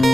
Ой,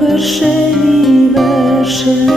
вершені верше,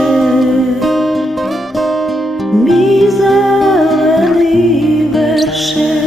мій зелений верше,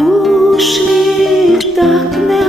уж так не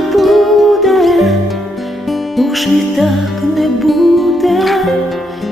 від так не буде,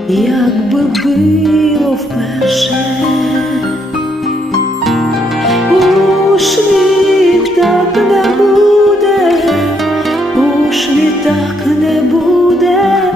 якби було вперше. Уж від так не буде, уж від так не буде,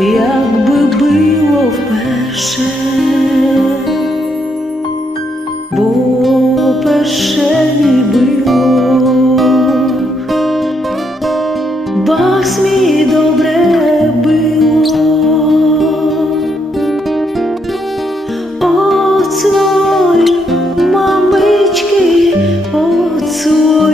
якби було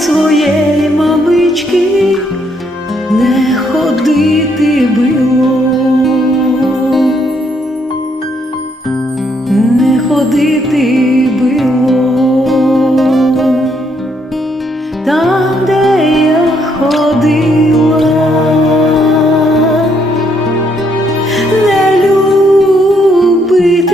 своєї мамички не ходити було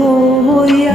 不要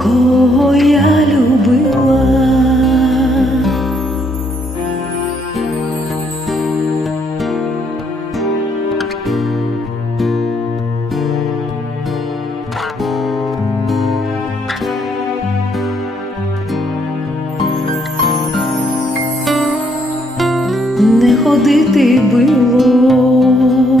ходити було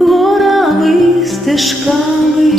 горами стежками,